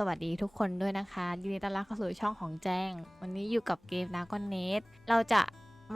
สวัสดีทุกคนด้วยนะคะยินดีต้อนรับเข้าสู่ช่องของแจ้ง วันนี้อยู่กับเกมดากอนเนสเราจะ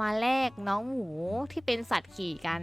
มาแลกน้องหมูที่เป็นสัตว์ขี่กัน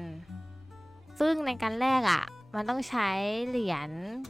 ซึ่งในการแลกอะ่ะ มันต้องใช้เหรียญ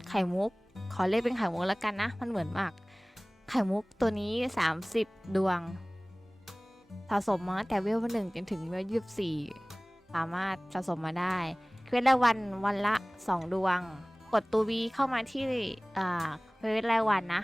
ไข่มุก ขอเรียกเป็นไข่มุกแล้วกันนะ มันเหมือนมาก ไข่มุกตัวนี้ 30 ดวง สะสมมาแต่เวลหนึ่งจนถึงเวลยี่สิบสี่สามารถสะสมมาได้เควสรายวันวันละ 2 ดวง กดตัว V เข้ามาที่อ่าเควสรายวันนะ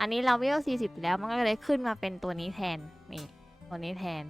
อันนี้เราเวล40 แล้วมันก็เลยขึ้นมาเป็นตัวนี้แทนนี่ตัวนี้แทน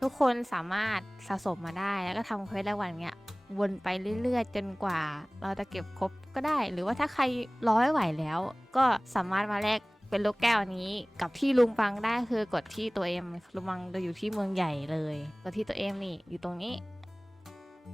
ทุกคนสามารถสะสมมาได้แล้วก็ทำเควสรายวันเนี้ยวนไปเรื่อยๆ จนกว่าเราจะเก็บครบก็ได้ หรือว่าถ้าใครร้อไม่ไหวแล้ว ก็สามารถมาแลกเป็นลูกแก้วนี้กับที่ลุงฟังได้คือกดที่ตัวเอ็มลุงฟังจะอยู่ที่เมืองใหญ่เลยกดที่ตัวเอ็มนี่อยู่ตรงนี้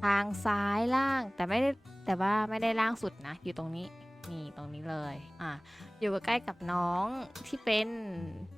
ทางซ้ายล่างแต่ไม่ได้ แต่ว่าไม่ได้ล่างสุดนะ อยู่ตรงนี้ นี่ตรงนี้เลย อะ อยู่ใกล้กับน้องที่เป็น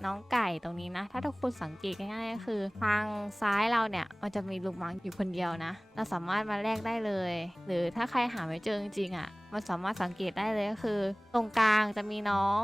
น้องไก่ตรงนี้นะ ถ้าทุกคนสังเกตง่ายๆก็คือ ทางซ้ายเราเนี่ย มันจะมีลุงมังอยู่คนเดียวนะ เราสามารถมาแลกได้เลย หรือถ้าใครหาไม่เจอจริงๆอะ มันสามารถสังเกตได้เลยก็คือ ตรงกลางจะมีน้อง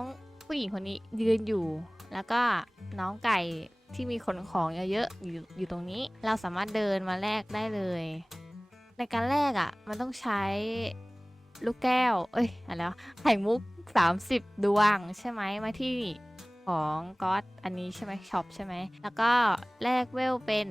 ผู้หญิงคนนี้ยืนอยู่ แล้วก็น้องไก่ที่มีขนของเยอะๆอยู่อยู่ตรงนี้ เราสามารถเดินมาแลกได้เลย ในการแรกอะ่ะ มันต้องใช้ลูกแก้ว เอ้ยอะไรวะไข่มุก 30 ดวงใช่ไหมมาที่ของก๊อตอันนี้ใช่ไหมช็อปใช่ไหม แล้วก็แลกเวลเป็น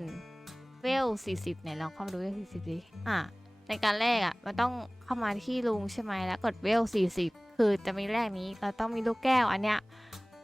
เวล 40ไหนลองเข้ามาดูเวล40ดิอะในการแรกอะ่ะ มันต้องเข้ามาที่ลุงใช่ไหมแล้วกดเวล 40 คือจะมีแรกนี้เราต้องมีลูกแก้วอันเนี้ย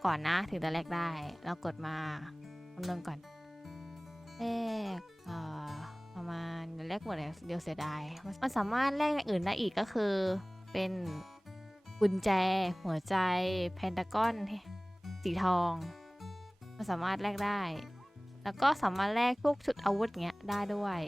ก่อนนะถึงจะแลกได้ เรากดมาคำนวณก่อนแร หมดเลยเดี๋ยวเสียดาย มันสามารถแลกอย่างอื่นได้อีกก็คือเป็นกุญแจ หัวใจเพนตากอนสีทอง มันสามารถแลกได้ แล้วก็สามารถแลกพวกชุดอาวุธเงี้ยได้ด้วย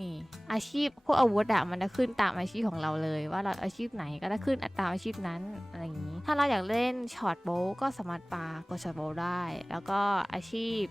นี่อาชีพพวกอาวุธอะมันจะขึ้นตามอาชีพของเราเลย ว่าเราอาชีพไหนก็จะขึ้นตามอาชีพนั้นอะไรอย่างนี้ ถ้าเราอยากเล่นช็อตโบก็สามารถปากดช็อตโบได้ แล้วก็อาชีพ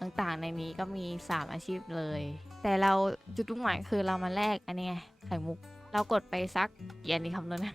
ต่างๆในนี้ก็มี 3 อาชีพเลย แต่เราจุดมุ่งหมายคือเรามาแลกอันนี้ไงไข่มุก เรากดไปสักกี่อันนี้คำนวณนะ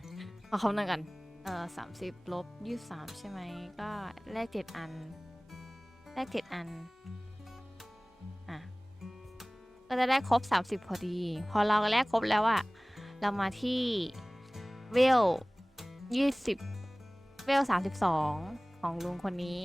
มาคำนวณกันเอ่อสามสิบลบยี่สามใช่ไหมก็แลกเจ็ดอัน แลกเจ็ดอันอะก็จะได้ครบ30พอดี พอเราแลกครบแล้วอะเรามาที่เวลยี่สิบเวลสามสิบสองของลุงคนนี้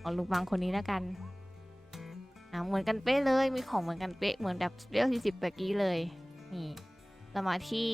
ของลุงบางคนนี้แล้วกัน อะเหมือนกันเป๊ะเลย มีของเหมือนกันเป๊ะ เหมือนแบบเวลสี่สิบเมื่อกี้เลย นี่เรามาที่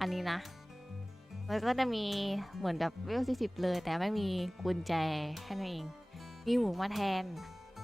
อันนี้นะ มันก็จะมีเหมือนแบบเวลสี่สิบเลย แต่ไม่มีกุญแจแค่นั้นเอง มีหมูมาแทน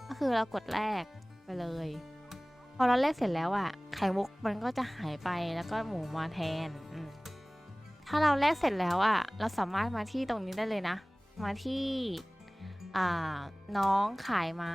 ก็คือเรากดแรกไปเลย พอเราแลกเสร็จแล้วอะไข่มุกมันก็จะหายไป แล้วก็หมูมาแทน ถ้าเราแลกเสร็จแล้วอะเราสามารถมาที่ตรงนี้ได้เลยนะ มาที่ อ่า น้องขายม้า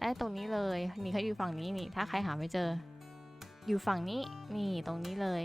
ได้ตรงนี้เลยนี่เขาอยู่ฝั่งนี้นี่ ถ้าใครหาไม่เจอ อยู่ฝั่งนี้นี่ตรงนี้เลย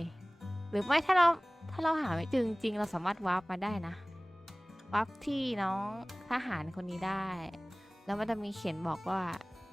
หรือไม่ถ้าเราถ้าเราหาไม่เจอจริงๆเราสามารถวาร์ปมาได้นะวาร์ปที่น้องทหารคนนี้ได้ แล้วมันจะมีเขียนบอกว่า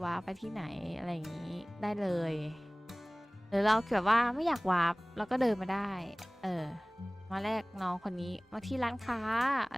วาร์ปไปที่ไหนอะไรอย่างนี้ได้เลย หรือเราแบบว่าไม่อยากวาร์ปเราก็เดินมาได้ เออมาแรกน้องคนนี้มาที่ร้านค้า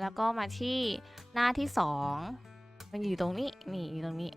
แล้วก็มาที่หน้าที่สอง มันอยู่ตรงนี้ นี่อยู่ตรงนี้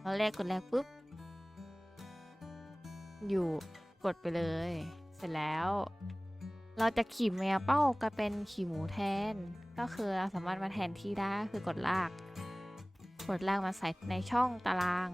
เราแรกกดแรกปุ๊บ อยู่กดไปเลย เสร็จแล้ว เราจะขี่แมวเป้ากลายเป็นขี่หมูแทน ก็คือเราสามารถมาแทนที่ได้ก็คือกดลาก กดลากมาใส่ในช่องตาราง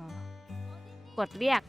กดเรียก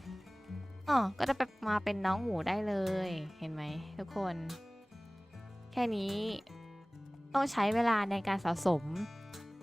อ๋อก็จะแบบมาเป็นน้องหมูได้เลย เห็นไหมทุกคน แค่นี้ต้องใช้เวลาในการสะสม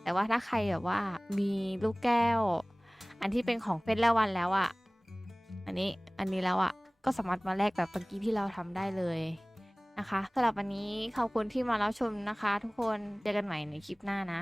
แต่ว่าถ้าใครแบบว่ามีลูกแก้ว อันที่เป็นของเฟสแล้ววันแล้วอะอันนี้อันนี้แล้วอะก็สามารถมาแลกแบบเมื่อกี้ที่เราทำได้เลยนะคะสำหรับวันนี้ขอบคุณที่มารับชมนะคะ ทุกคนเจอกันใหม่ในคลิปหน้านะ